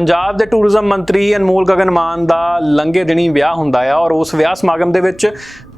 ਪੰਜਾਬ ਦੇ ਟੂਰਿਜ਼ਮ ਮੰਤਰੀ ਅਨਮੋਲ ਗਗਨ ਮਾਨ ਦਾ ਲੰਘੇ ਦਿਨੀ ਵਿਆਹ ਹੁੰਦਾ ਆ ਔਰ ਉਸ ਵਿਆਹ ਸਮਾਗਮ ਦੇ ਵਿੱਚ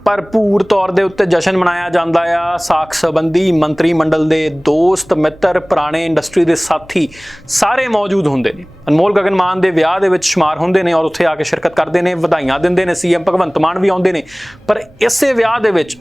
ਭਰਪੂਰ ਤੌਰ ਦੇ ਉੱਤੇ ਜਸ਼ਨ ਮਨਾਇਆ ਜਾਂਦਾ ਆ। ਸਾਖ ਸੰਬੰਧੀ ਮੰਤਰੀ ਮੰਡਲ ਦੇ ਦੋਸਤ, ਮਿੱਤਰ, ਪੁਰਾਣੇ ਇੰਡਸਟਰੀ ਦੇ ਸਾਥੀ ਸਾਰੇ ਮੌਜੂਦ ਹੁੰਦੇ ਨੇ। ਅਨਮੋਲ ਗਗਨ ਮਾਨ ਦੇ ਵਿਆਹ ਦੇ ਵਿੱਚ ਸ਼ੁਮਾਰ ਹੁੰਦੇ ਨੇ ਔਰ ਉੱਥੇ ਆ ਕੇ ਸ਼ਿਰਕਤ ਕਰਦੇ ਨੇ, ਵਧਾਈਆਂ ਦਿੰਦੇ ਨੇ ਸੀਐਮ ਭਗਵੰਤ ਮਾਨ ਵੀ ਆਉਂਦੇ ਨੇ। ਪਰ ਇਸੇ ਵਿਆਹ ਦੇ ਵਿੱਚ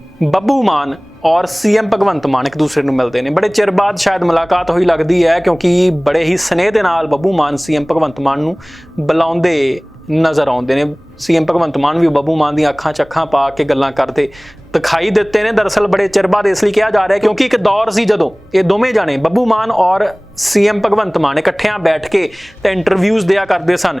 ਬੱਬੂ ਮਾਨ ਔਰ ਸੀਐਮ ਭਗਵੰਤ ਮਾਨ ਇੱਕ ਦੂਸਰੇ ਨੂੰ ਮਿਲਦੇ ਨੇ। ਬੜੇ ਚਿਰ ਬਾਅਦ ਸ਼ਾਇਦ ਮੁਲਾਕਾਤ ਹੋਈ ਲੱਗਦੀ ਹੈ, ਕਿਉਂਕਿ ਬੜੇ ਹੀ ਸਨੇਹ ਦੇ ਨਾਲ ਬੱਬੂ ਮਾਨ ਸੀਐਮ ਭਗਵੰਤ ਮਾਨ ਨੂੰ ਬੁਲਾਉਂਦੇ ਨਜ਼ਰ ਆਉਂਦੇ ਨੇ। ਸੀਐਮ ਭਗਵੰਤ ਮਾਨ ਵੀ ਬੱਬੂ ਮਾਨ ਦੀਆਂ ਅੱਖਾਂ ਚੱਖਾਂ ਪਾ ਕੇ ਗੱਲਾਂ ਕਰਦੇ ਦਿਖਾਈ ਦਿੱਤੇ ਨੇ। ਦਰਅਸਲ ਬੜੇ ਚਿਰ ਬਾਅਦ ਇਸ ਲਈ ਕਿਹਾ ਜਾ ਰਿਹਾ ਕਿਉਂਕਿ ਇੱਕ ਦੌਰ ਸੀ ਜਦੋਂ ਇਹ ਦੋਵੇਂ ਜਾਣੇ, ਬੱਬੂ ਮਾਨ ਔਰ ਸੀਐਮ ਭਗਵੰਤ ਮਾਨ ਇਕੱਠਿਆਂ ਬੈਠ ਕੇ ਤੇ ਇੰਟਰਵਿਊਜ਼ ਦਿਆ ਕਰਦੇ ਸਨ।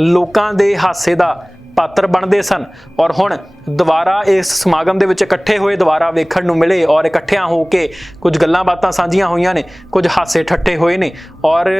ਲੋਕਾਂ ਦੇ ਹਾਸੇ ਦਾ ਪਾਤਰ ਬਣਦੇ ਸਨ ਔਰ ਹੁਣ ਦੁਬਾਰਾ ਇਸ ਸਮਾਗਮ ਦੇ ਵਿੱਚ ਇਕੱਠੇ ਹੋਏ ਦੁਬਾਰਾ ਵੇਖਣ ਨੂੰ ਮਿਲੇ ਔਰ ਇਕੱਠਿਆਂ ਹੋ ਕੇ ਕੁਝ ਗੱਲਾਂ ਬਾਤਾਂ ਸਾਂਝੀਆਂ ਹੋਈਆਂ ਨੇ, ਕੁਝ ਹਾਸੇ ਠੱਠੇ ਹੋਏ ਨੇ ਔਰ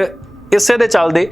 ਇਸੇ ਦੇ ਚੱਲਦੇ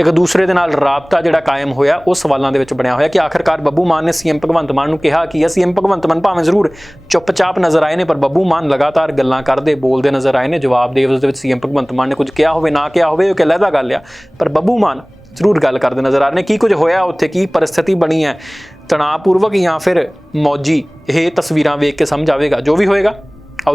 ਇੱਕ ਦੂਸਰੇ ਦੇ ਨਾਲ ਰਾਬਤਾ ਜਿਹੜਾ ਕਾਇਮ ਹੋਇਆ ਉਹ ਸਵਾਲਾਂ ਦੇ ਵਿੱਚ ਬਣਿਆ ਹੋਇਆ ਕਿ ਆਖਰਕਾਰ ਬੱਬੂ ਮਾਨ ਨੇ ਸੀਐਮ ਭਗਵੰਤ ਮਾਨ ਨੂੰ ਕਿਹਾ ਕਿ ਸੀਐਮ ਭਗਵੰਤ ਮਾਨ ਭਾਵੇਂ ਜ਼ਰੂਰ ਚੁੱਪਚਾਪ ਨਜ਼ਰ ਆਏ ਨੇ, ਪਰ ਬੱਬੂ ਮਾਨ ਲਗਾਤਾਰ ਗੱਲਾਂ ਕਰਦੇ, ਬੋਲਦੇ ਨਜ਼ਰ ਆਏ ਨੇ, ਜਵਾਬ ਦੇ ਉਸ ਦੇ ਵਿੱਚ ਸੀਐਮ ਭਗਵੰਤ ਮਾਨ ਨੇ ਕੁਝ ਕਿਹਾ ਹੋਵੇ, ਨਾ ਕਿਹਾ ਹੋਵੇ ਉਹ ਕਿ ਲਹਿਦਾ ਗੱਲ ਆ। ਪਰ ਬੱਬੂ ਮਾਨ ਜ਼ਰੂਰ ਗੱਲ ਕਰਦੇ ਨਜ਼ਰ ਆ ਰਹੇ ਨੇ, ਕੀ ਕੁਝ ਹੋਇਆ ਉੱਥੇ, ਕੀ ਪਰਿਸਥਿਤੀ ਬਣੀ ਹੈ, ਤਣਾਅਪੂਰਵਕ ਜਾਂ ਫਿਰ ਮੌਜੀ, ਇਹ ਤਸਵੀਰਾਂ ਵੇਖ ਕੇ ਸਮਝ ਆਵੇਗਾ, ਜੋ ਵੀ ਹੋਏਗਾ, ਆਓ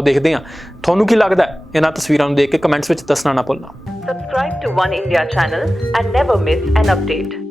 ਦੇਖਦੇ ਹਾਂ। ਤੁਹਾਨੂੰ ਕੀ ਲੱਗਦਾ ਹੈ? ਇਹਨਾਂ ਤਸਵੀਰਾਂ ਨੂੰ ਦੇਖ ਕੇ ਕਮੈਂਟਸ ਵਿੱਚ ਦੱਸਣਾ ਨਾ ਭੁੱਲਣਾ। Subscribe to One India channel and never miss an update.